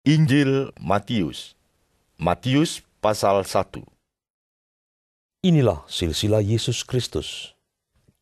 Injil Matius Matius pasal 1 Inilah silsilah Yesus Kristus,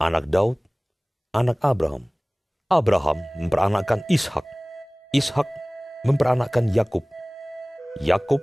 anak Daud, anak Abraham. Abraham memperanakkan Ishak, Ishak memperanakkan Yakub, Yakub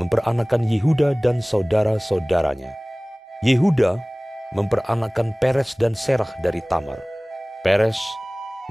memperanakkan Yehuda dan saudara-saudaranya. Yehuda memperanakkan Peres dan Serah dari Tamar. Peres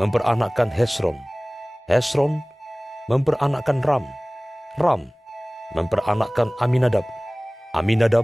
memperanakkan Hesron. Hesron memperanakkan Ram. Ram memperanakkan Aminadab. Aminadab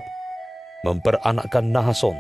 memperanakkan Nahason.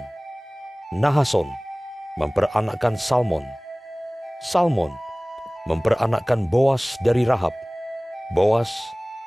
Nahason memperanakkan Salmon. Salmon memperanakkan Boas dari Rahab. Boas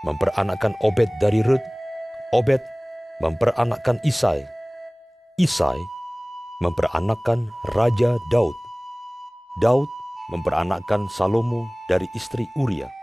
memperanakkan Obed dari Rut. Obed memperanakkan Isai. Isai memperanakkan Raja Daud. Daud memperanakkan Salomo dari istri Uria.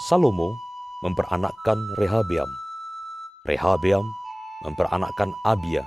Salomo memperanakkan Rehabeam. Rehabeam memperanakkan Abia.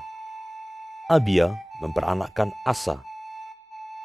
Abia memperanakkan Asa.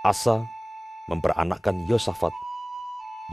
Asa memperanakkan Yosafat.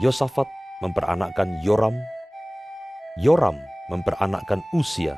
Yosafat memperanakkan Yoram. Yoram memperanakkan Usia.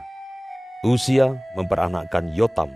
Usia memperanakkan Yotam.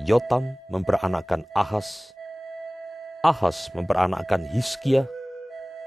Yotam memperanakkan Ahas. Ahas memperanakkan Hiskia.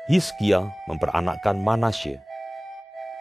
Hiskia memperanakkan Manasye.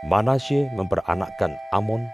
Manasye memperanakkan Amon.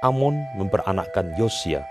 Amon memperanakkan Yosia.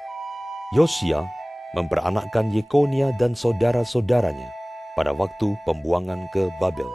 Yosia memperanakkan Yekonia dan saudara-saudaranya pada waktu pembuangan ke Babel.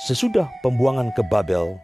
Sesudah pembuangan ke Babel,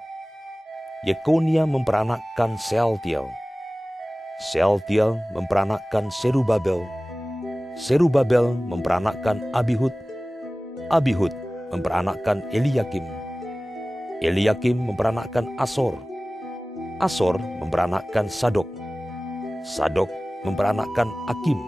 Yekonia memperanakkan Sealtiel. Sealtiel memperanakkan Serubabel. Serubabel memperanakkan Abihud. Abihud memperanakkan Eliakim. Eliakim memperanakkan Asor. Asor memperanakkan Sadok. Sadok memperanakkan Akim.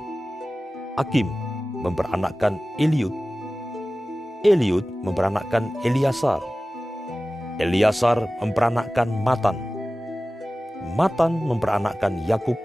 Akim memperanakkan Eliud. Eliud memperanakkan Eliasar. Eliasar memperanakkan Matan. Matan memperanakkan Yakub.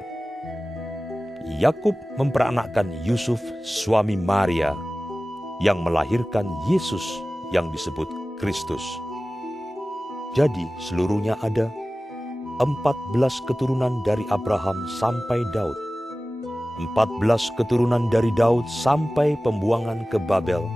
Yakub memperanakkan Yusuf suami Maria yang melahirkan Yesus yang disebut Kristus. Jadi seluruhnya ada empat belas keturunan dari Abraham sampai Daud. Empat belas keturunan dari Daud sampai pembuangan ke Babel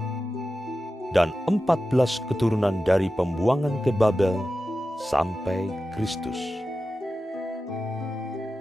dan empat belas keturunan dari pembuangan ke Babel sampai Kristus.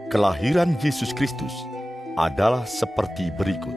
Kelahiran Yesus Kristus adalah seperti berikut.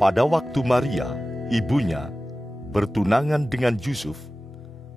Pada waktu Maria, ibunya, bertunangan dengan Yusuf,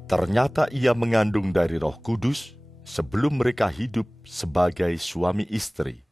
ternyata ia mengandung dari roh kudus sebelum mereka hidup sebagai suami istri.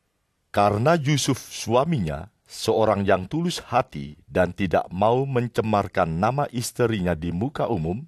Karena Yusuf suaminya seorang yang tulus hati dan tidak mau mencemarkan nama istrinya di muka umum,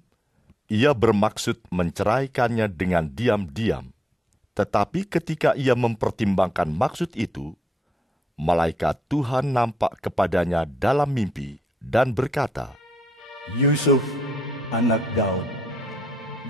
ia bermaksud menceraikannya dengan diam-diam. Tetapi ketika ia mempertimbangkan maksud itu, malaikat Tuhan nampak kepadanya dalam mimpi dan berkata, Yusuf, anak Daud,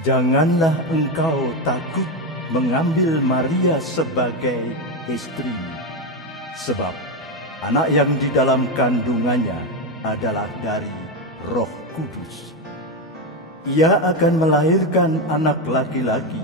janganlah engkau takut mengambil Maria sebagai istrimu, sebab anak yang di dalam kandungannya adalah dari Roh Kudus. Ia akan melahirkan anak laki-laki,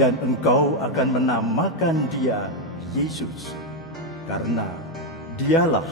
dan engkau akan menamakan dia Yesus, karena dialah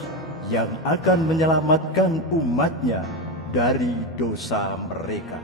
yang akan menyelamatkan umatnya dari dosa mereka.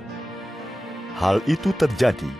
Hal itu terjadi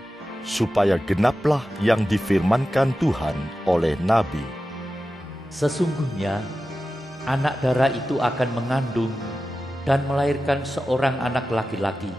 supaya genaplah yang difirmankan Tuhan oleh Nabi. Sesungguhnya anak darah itu akan mengandung dan melahirkan seorang anak laki-laki.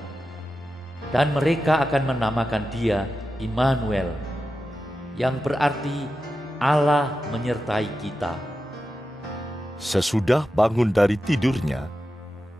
Dan mereka akan menamakan dia Immanuel, yang berarti Allah menyertai kita. Sesudah bangun dari tidurnya,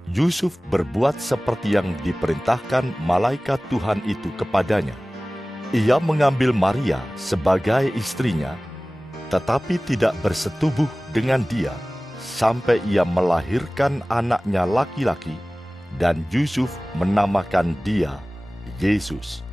Yusuf berbuat seperti yang diperintahkan malaikat Tuhan itu kepadanya. Ia mengambil Maria sebagai istrinya, tetapi tidak bersetubuh dengan dia sampai ia melahirkan anaknya laki-laki, dan Yusuf menamakan dia Yesus.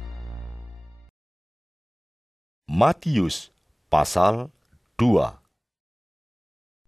Matius pasal 2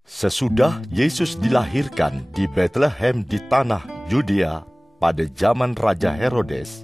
Sesudah Yesus dilahirkan di Bethlehem di tanah Yudea pada zaman Raja Herodes,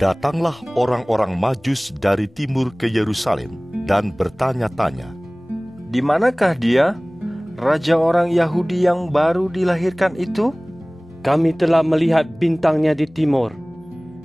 Datanglah orang-orang Majus dari timur ke Yerusalem dan bertanya-tanya, Di manakah dia, raja orang Yahudi yang baru dilahirkan itu? Kami telah melihat bintangnya di timur,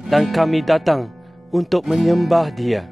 dan kami datang untuk menyembah dia.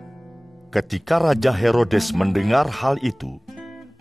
Ketika Raja Herodes mendengar hal itu,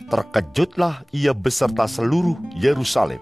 terkejutlah ia beserta seluruh Yerusalem.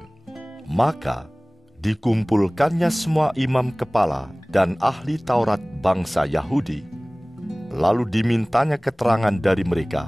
Maka dikumpulkannya semua imam kepala dan ahli Taurat bangsa Yahudi. Lalu dimintanya keterangan dari mereka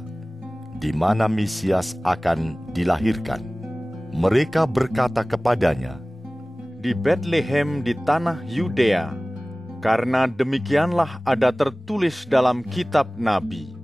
di mana Mesias akan dilahirkan. Mereka berkata kepadanya, Di Bethlehem di tanah Yudea, karena demikianlah ada tertulis dalam kitab Nabi.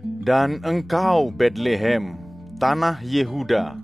Dan engkau, Bethlehem, tanah Yehuda,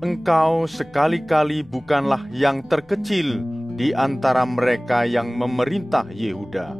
engkau sekali-kali bukanlah yang terkecil di antara mereka yang memerintah Yehuda,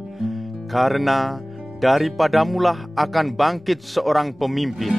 karena daripadamulah akan bangkit seorang pemimpin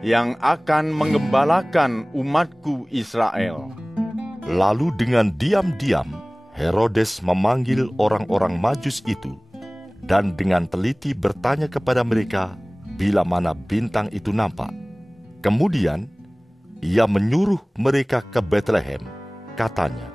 yang akan mengembalakan umatku Israel. Lalu dengan diam-diam Herodes memanggil orang-orang Majus itu dan dengan teliti bertanya kepada mereka bila mana bintang itu nampak. Kemudian ia menyuruh mereka ke Bethlehem. Katanya,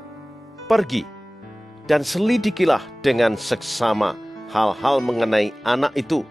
Pergi dan selidikilah dengan seksama hal-hal mengenai anak itu.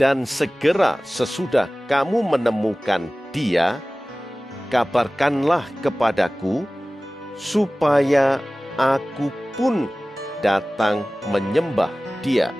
Dan segera sesudah kamu menemukan dia, kabarkanlah kepadaku, supaya aku pun datang menyembah dia.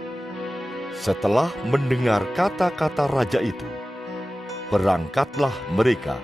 setelah mendengar kata-kata raja itu, berangkatlah mereka,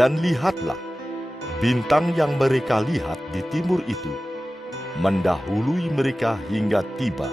dan lihatlah, bintang yang mereka lihat di timur itu mendahului mereka hingga tiba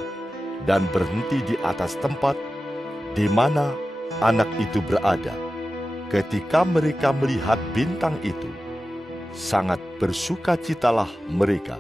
dan berhenti di atas tempat di mana anak itu berada. Ketika mereka melihat bintang itu, sangat bersukacitalah mereka.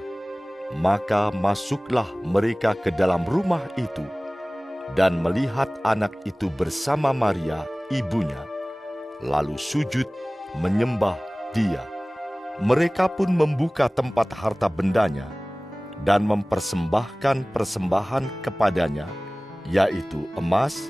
Maka masuklah mereka ke dalam rumah itu dan melihat anak itu bersama Maria, ibunya, lalu sujud menyembah dia. Mereka pun membuka tempat harta bendanya dan mempersembahkan persembahan kepadanya, yaitu emas,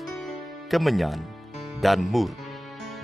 kemenyan, dan mur.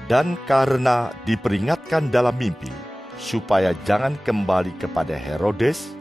Dan karena diperingatkan dalam mimpi, supaya jangan kembali kepada Herodes,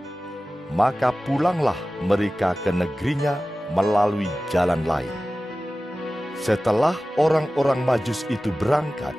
maka pulanglah mereka ke negerinya melalui jalan lain. Setelah orang-orang Majus itu berangkat,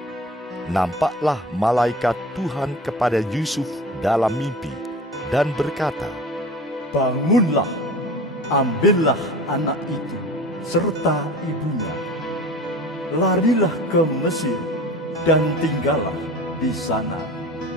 nampaklah malaikat Tuhan kepada Yusuf dalam mimpi dan berkata, Bangunlah, ambillah anak itu serta ibunya. Larilah ke Mesir dan tinggallah di sana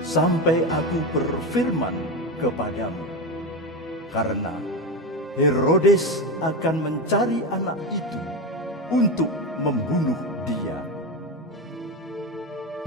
sampai aku berfirman kepadamu. Karena Herodes akan mencari anak itu untuk membunuh dia.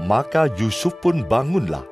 Maka Yusuf pun bangunlah.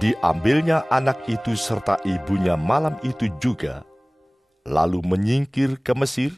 Diambilnya anak itu serta ibunya malam itu juga, lalu menyingkir ke Mesir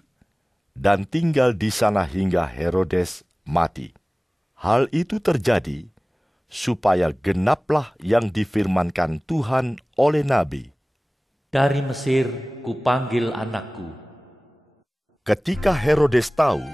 dan tinggal di sana hingga Herodes mati. Hal itu terjadi supaya genaplah yang difirmankan Tuhan oleh nabi. Dari Mesir kupanggil anakku. Ketika Herodes tahu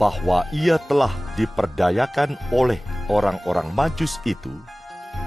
bahwa ia telah diperdayakan oleh orang-orang Majus itu,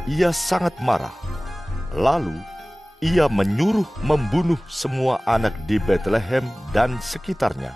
ia sangat marah. Lalu ia menyuruh membunuh semua anak di Bethlehem dan sekitarnya,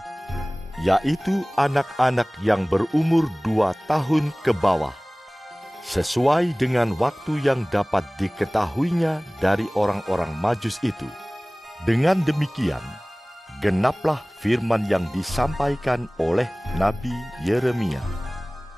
yaitu anak-anak yang berumur dua tahun ke bawah, sesuai dengan waktu yang dapat diketahuinya dari orang-orang Majus itu. Dengan demikian, genaplah firman yang disampaikan oleh Nabi Yeremia.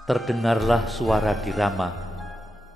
Terdengarlah suara di Rama,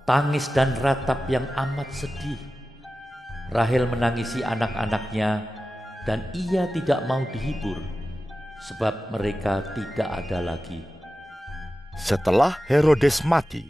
tangis dan ratap yang amat sedih. Rahel menangisi anak-anaknya dan ia tidak mau dihibur sebab mereka tidak ada lagi. Setelah Herodes mati,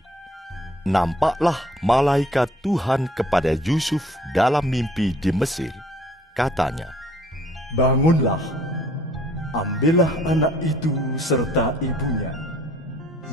nampaklah malaikat Tuhan kepada Yusuf dalam mimpi di Mesir. Katanya, Bangunlah, ambillah anak itu serta ibunya,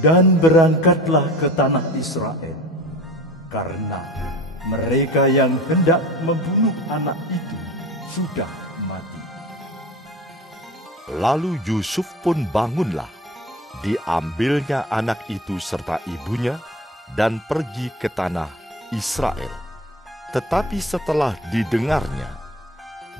dan berangkatlah ke tanah Israel, karena mereka yang hendak membunuh anak itu sudah mati. Lalu Yusuf pun bangunlah. Diambilnya anak itu serta ibunya dan pergi ke tanah Israel. Tetapi setelah didengarnya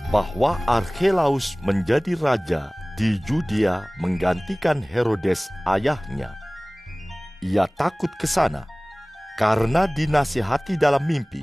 bahwa Archelaus menjadi raja di Judea menggantikan Herodes ayahnya, ia takut ke sana karena dinasihati dalam mimpi,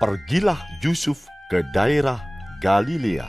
pergilah Yusuf ke daerah Galilea.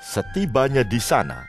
Setibanya di sana,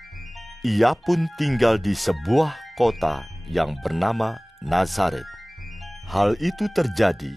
ia pun tinggal di sebuah kota yang bernama Nazaret. Hal itu terjadi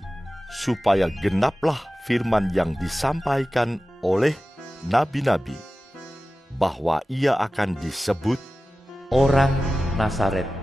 supaya genaplah firman yang disampaikan oleh nabi-nabi bahwa ia akan disebut orang Nazaret